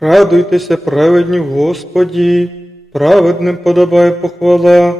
Радуйтеся, праведні Господі, праведним подобає похвала,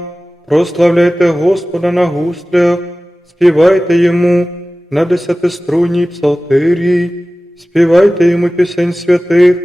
прославляйте Господа на гуслях, співайте йому на десятиструнній псалтирі, співайте йому пісень святих,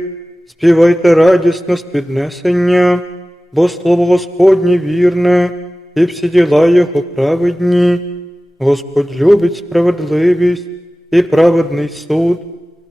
співайте радісно з піднесення, бо слово Господнє вірне, і всі діла його праведні. Господь любить справедливість і праведний суд,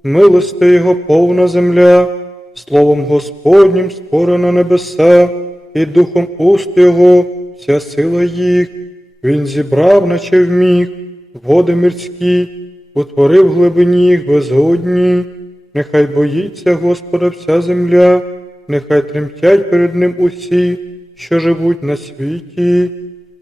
милости його повна земля, словом Господнім створено небеса, і духом уст його вся сила їх. Він зібрав, наче вміг, води мирські, утворив глибині їх безодні. Нехай боїться Господа вся земля, нехай тремтять перед ним усі, що живуть на світі.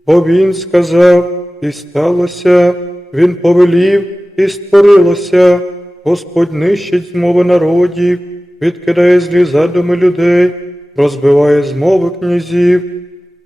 Бо він сказав, і сталося, він повелів, і створилося. Господь нищить змови народів, відкидає злі задуми людей, розбиває змови князів.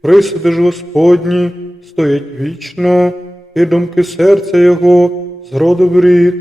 Присуди ж Господні стоять вічно, і думки серця Його з роду в рід,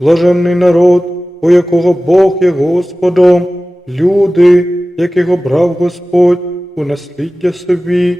блаженний народ, у якого Бог є Господом, люди, яких обрав Господь у насліддя собі.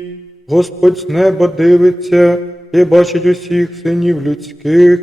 Господь з неба дивиться і бачить усіх синів людських,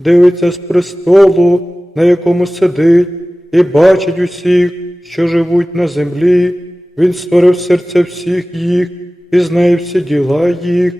дивиться з престолу, на якому сидить, і бачить усіх, що живуть на землі. Він створив серця всіх їх і знає всі діла їх,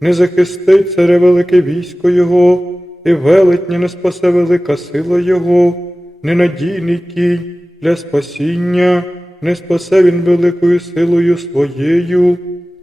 не захистить царе велике військо Його, і велетня не спасе велика сила Його, ненадійний кінь для спасіння, не спасе він великою силою своєю,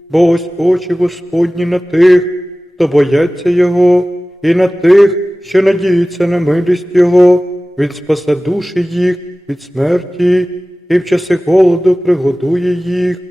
бо ось очі Господні на тих, хто бояться Його, і на тих, що надіються на милість Його, він спасе душі їх від смерті, і в часи голоду пригодує їх.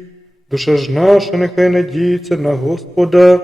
Душа ж наша нехай надіється на Господа,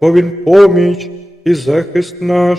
бо Він поміч і захист наш,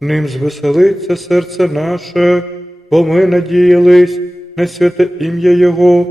ним звеселиться серце наше, бо ми надіялись на святе ім'я Його,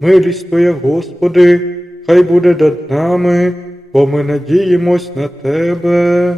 милість Твоя, Господи, хай буде над нами, бо ми надіємось на Тебе.